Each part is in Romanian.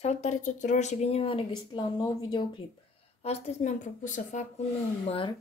Salutare tuturor și bine v-am regăsit la un nou videoclip. Astăzi mi-am propus să fac un măr,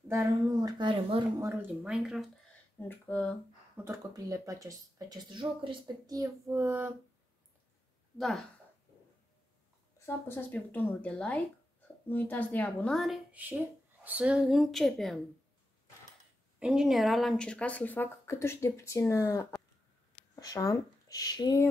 dar nu măr care măr, mărul din Minecraft, pentru că multor copii le place acest joc, respectiv, da, să apăsați pe butonul de like, nu uitați de abonare și să începem. În general am încercat să-l fac cât și de puțin așa și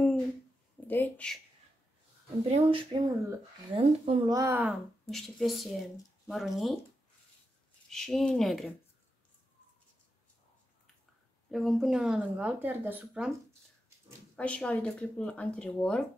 deci în primul și primul rând vom lua niște piese maronii și negre. Le vom pune una lângă alta, iar deasupra, ca și la videoclipul anterior,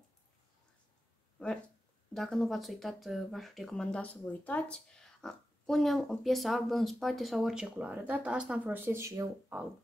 dacă nu v-ați uitat, v-aș recomanda să vă uitați, punem o piesă albă în spate sau orice culoare. Data asta am folosit și eu alb.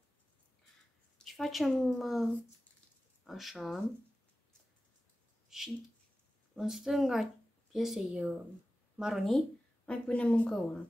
Și facem uh, așa și în stânga piesei uh, maronii mai punem încă una.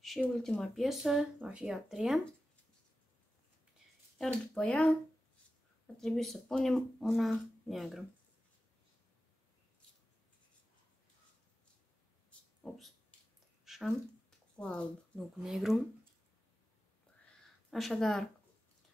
Și ultima piesă va fi a treia. Iar după ea va trebui să punem una neagră. Ops. Așa, cu alb, nu cu negru. Așadar,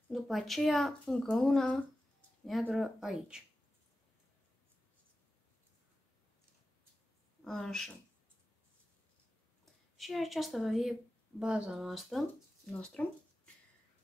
după aceea, încă una neagră aici. Așa. Și aceasta va fi baza noastră, noastră.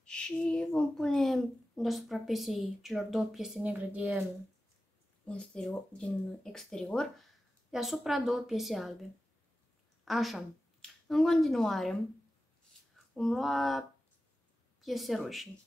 Și vom pune deasupra piesei celor două piese negre de exterior, din exterior, deasupra două piese albe. Așa. În continuare, vom lua piese roșii.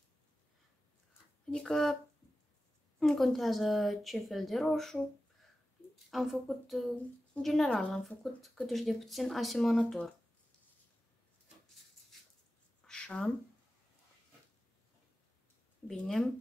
Adică nu contează ce fel de roșu. Am făcut, în general, am făcut cât și de puțin asemănător. Așa. Bine.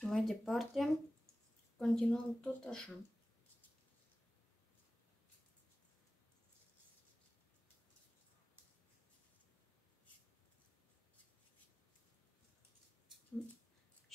Mai departe, continuăm tot așa.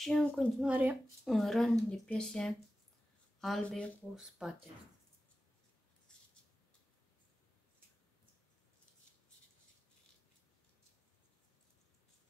Și în continuare un rând de piese albe cu spate.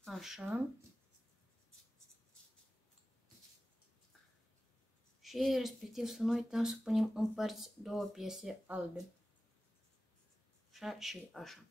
Așa. Și respectiv să nu uităm să punem în părți două piese albe. Așa și așa.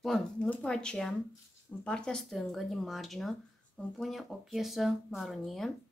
Bun, după aceea, în partea stângă, din margină, îmi pune o piesă maronie,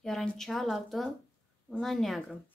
iar în cealaltă una neagră.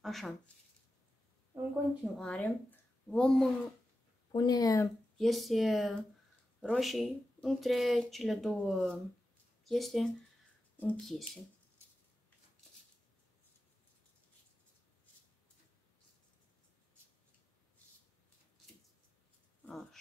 Așa. În continuare vom pune piese roșii între cele două piese închise.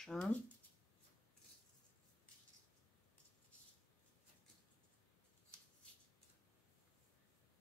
Așa.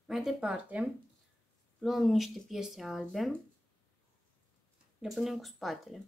Mai departe, luăm niște piese albe, le punem cu spatele.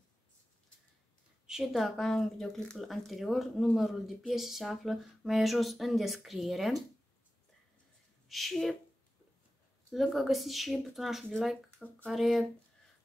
Și dacă am videoclipul anterior, numărul de piese se află mai jos în descriere. Și lângă găsiți și butonașul de like care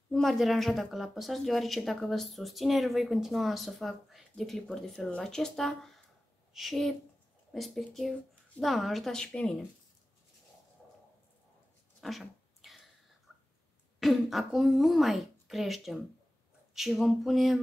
nu m-ar deranja dacă l apăsați, deoarece dacă vă susținere, voi continua să fac de clipuri de felul acesta și, respectiv, da, mă ajutați și pe mine. Așa. Acum nu mai creștem, ci vom pune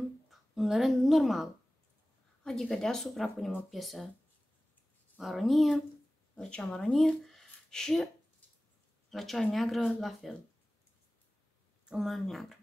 un rând normal. Adică deasupra punem o piesă maronie, la cea maronie și la cea neagră la fel una neagră.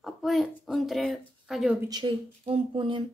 Apoi, între, ca de obicei, vom pune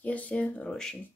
piese roșii.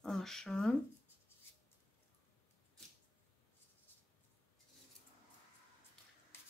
Așa.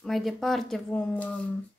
Mai departe vom um,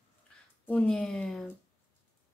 pune,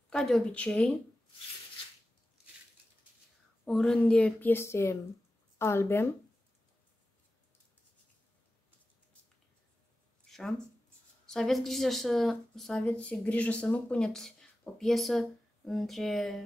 ca de obicei, o rând de piese albe. Așa. Să aveți grijă să, să aveți grijă să nu puneți o piesă între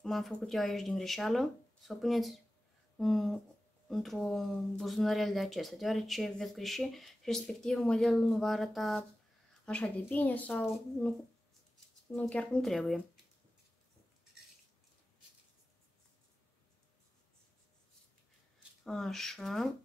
cum am făcut eu aici din greșeală, să o puneți în, într-un buzunărel de acesta, deoarece veți greși și respectiv modelul nu va arăta așa de bine sau nu, nu chiar cum trebuie. Așa.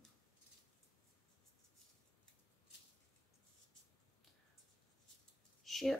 Și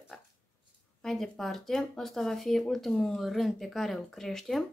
mai departe, ăsta va fi ultimul rând pe care îl creștem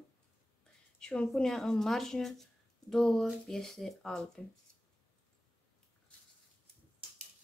și vom pune în margine două piese albe.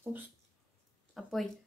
Ups. Apoi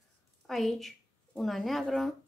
aici una neagră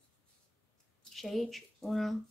și aici una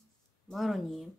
maronie.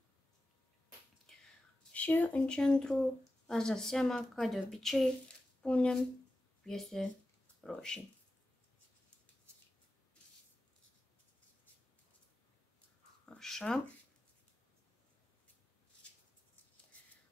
Și în centru, ați dat seama, ca de obicei, punem piese roșii. Așa.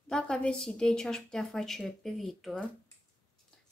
Dacă aveți idei ce aș putea face pe viitor,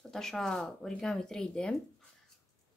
tot așa origami 3D,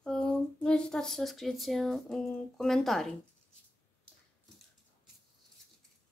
uh, nu ezitați să scrieți în comentarii.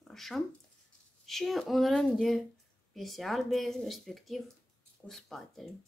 Așa. Și un rând de piese albe, respectiv cu spatele.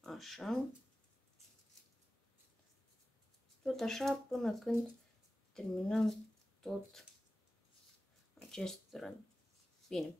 Așa. Tot așa până când terminăm tot acest rând. Bine.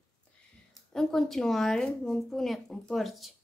În continuare vom pune în părți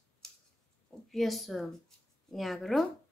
o piesă neagră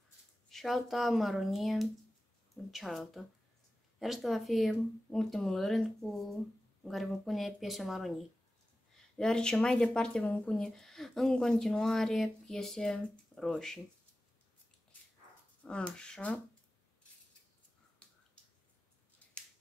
și alta maronie în cealaltă. Iar asta va fi ultimul rând cu, în care vom pune piese maronie. Deoarece mai departe vom pune în continuare piese roșii. Așa.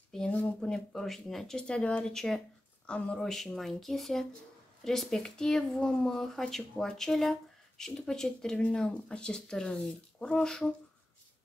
Bine, nu vom pune roșii din acestea, deoarece am roșii mai închise. Respectiv, vom uh, face cu acelea și după ce terminăm acest rând cu roșu,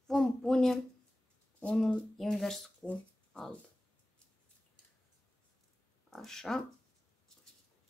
vom pune unul invers cu alb. Așa.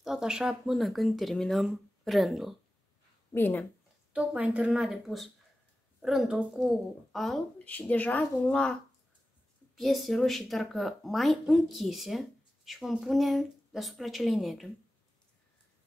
Tot așa până când terminăm rândul. Bine, tocmai am terminat de pus rândul cu alb și deja vom lua piese roșii, dar că mai închise și vom pune deasupra celei negre.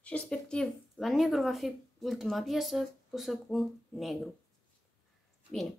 Și respectiv, la negru va fi ultima piesă pusă cu negru. Bine.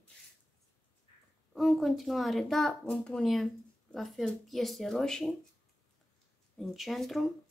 În continuare, da, vom pune la fel piese roșii în centru.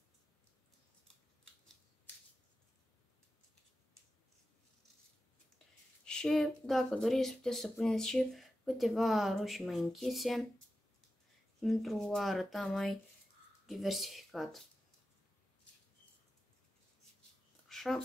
Și dacă doriți, puteți să puneți și câteva roșii mai închise pentru a arăta mai diversificat. Așa.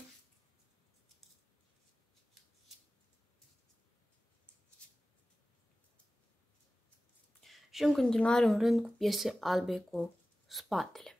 Și în continuare un rând cu piese albe cu spatele.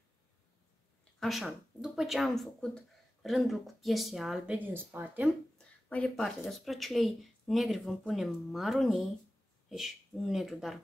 Așa, după ce am făcut rândul cu piese albe din spate, mai departe, deasupra celei negri vom pune maronii, deci nu negru, dar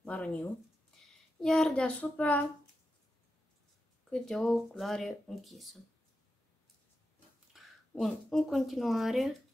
maroniu, iar deasupra câte o culoare închisă. Bun, în continuare,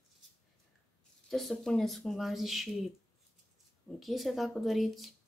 puteți să puneți, cum v-am zis, și închise dacă doriți,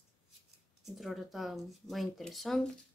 pentru a arăta mai interesant.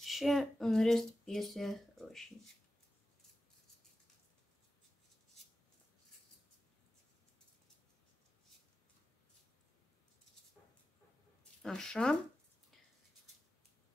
Și în rest piese roșii. Așa.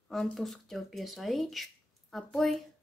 Am pus câte o piesă aici. Apoi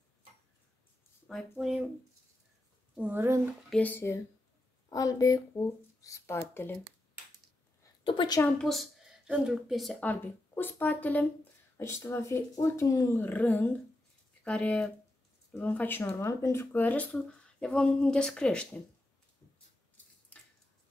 mai punem un rând cu piese albe cu spatele. După ce am pus rândul cu piese albe cu spatele, acesta va fi ultimul rând pe care îl vom face normal, pentru că restul le vom descrește.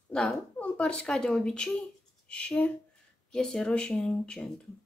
Da, împarți ca de obicei și piese roșii în centru.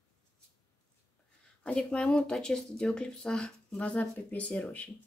Adică mai mult acest videoclip s-a bazat pe piese roșii.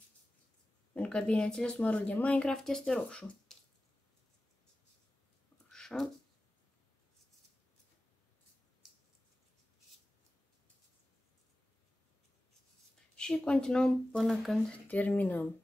Pentru că, bineînțeles, mărul de Minecraft este roșu. Așa. Și continuăm până când terminăm.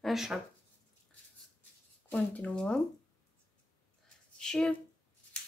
Așa. Continuăm. Și,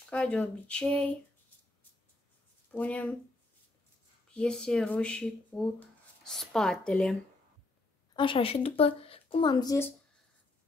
ca de obicei, punem piese roșii cu spatele. Așa, și după cum am zis,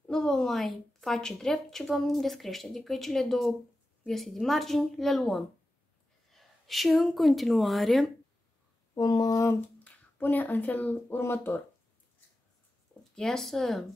nu vom mai face drept, ci vom descrește. Adică cele două piese de margini le luăm. Și în continuare vom uh, pune în felul următor. O piesă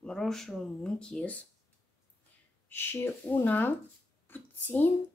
roșu închis și una puțin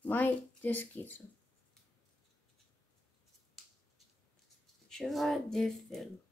mai deschisă. Ceva de fel.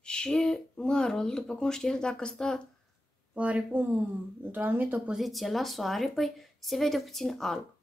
Și mărul, după cum știți, dacă stă oarecum într-o anumită poziție la soare, păi se vede puțin alb.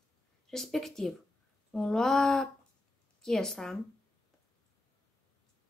Respectiv, vom lua piesa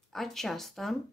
aceasta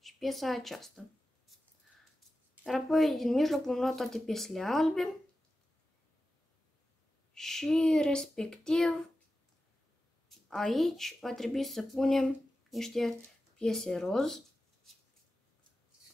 și piesa aceasta. Iar apoi din mijloc vom lua toate piesele albe și respectiv aici va trebui să punem niște piese roz,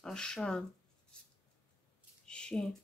așa și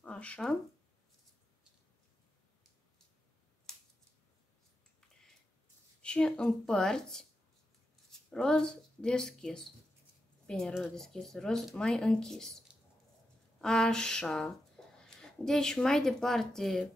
așa. Și în părți roz deschis. Bine, roz deschis, roz mai închis. Așa. Deci mai departe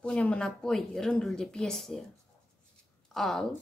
punem înapoi rândul de piese alb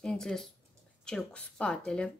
bineînțeles, cel cu spatele.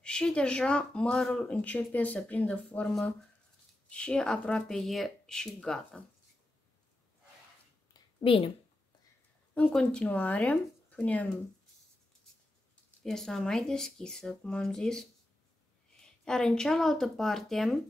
Și deja mărul începe să prindă formă și aproape e și gata. Bine. În continuare, punem piesa mai deschisă, cum am zis. Iar în cealaltă parte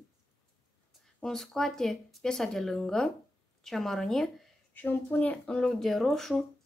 vom scoate piesa de lângă, cea maronie, și vom pune în loc de roșu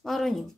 maronim.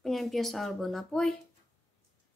Punem piesa albă înapoi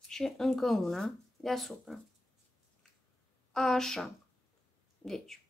și încă una deasupra. Așa. Deci,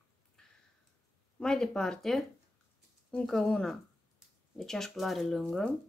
mai departe, încă una de ceaș culoare lângă.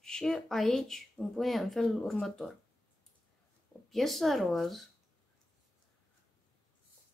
Și aici îmi pune în felul următor. O piesă roz,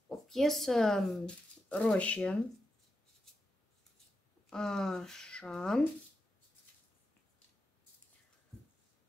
o piesă roșie, Așa.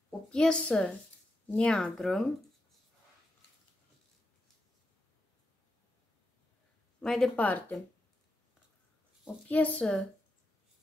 O piesă neagră. Mai departe. O piesă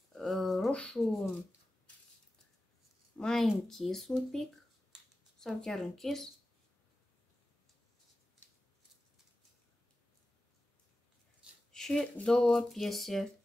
uh, roșu mai închis un pic sau chiar închis. Și două piese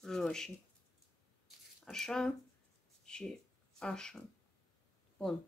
roșii. Așa și așa. Bun.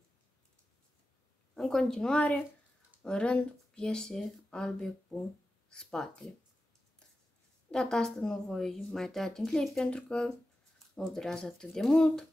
În continuare, în rând, piese albe cu spatele. Data asta nu voi mai tăia din clip pentru că nu durează atât de mult.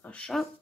Așa.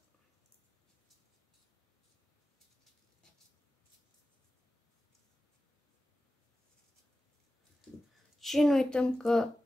Și nu uităm că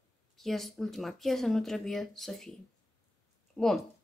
pies, ultima piesă nu trebuie să fie. Bun.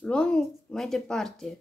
Luăm mai departe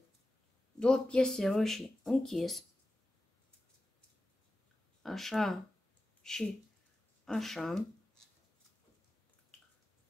două piese roșii închis. Așa și așa.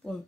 Bun.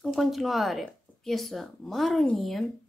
În continuare, o piesă maronie.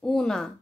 Una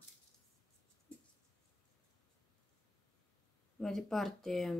Mai departe,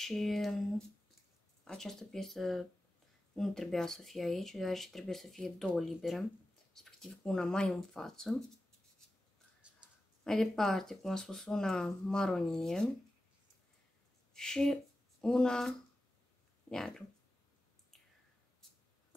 și această piesă nu trebuia să fie aici, deoarece trebuie să fie două libere, respectiv una mai în față. Mai departe, cum am spus, una maronie și una neagră.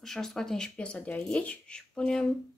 Așa scoatem și piesa de aici și punem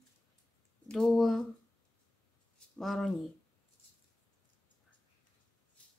două maronii.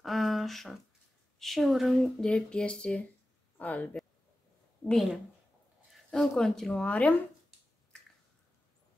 Așa. Și un rând de piese albe. Bine. În continuare,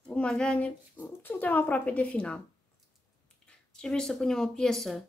vom avea, suntem aproape de final. Trebuie să punem o piesă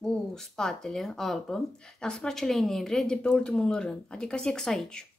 cu spatele albă asupra celei negre de pe ultimul rând, adică sex aici.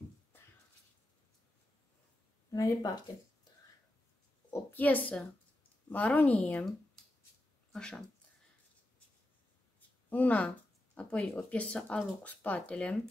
Mai departe. O piesă maronie, așa, una, apoi o piesă albă cu spatele,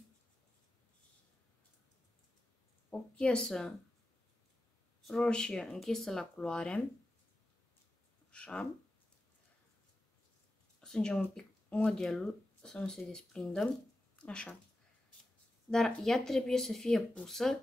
o piesă roșie închisă la culoare, așa, strângem un pic modelul să nu se desprindă, așa, dar ea trebuie să fie pusă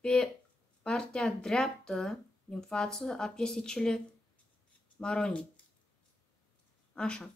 pe partea dreaptă din față a piesei cele maronii. Așa.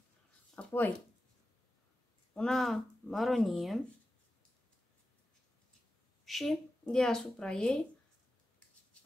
Apoi, una maronie și deasupra ei,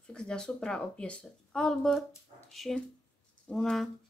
fix deasupra o piesă albă și una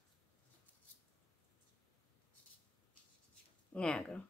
neagră.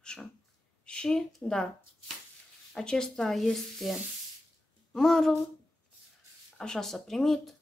Așa. Și, da, acesta este mărul, așa s-a primit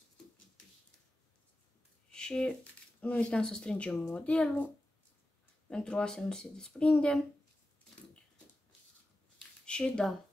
și nu uităm să strângem modelul pentru a se nu se desprinde. Și da,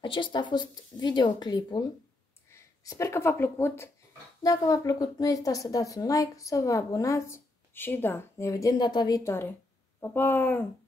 acesta a fost videoclipul. Sper că v-a plăcut. Dacă v-a plăcut, nu uitați să dați un like, să vă abonați și da, ne vedem data viitoare. Pa, pa!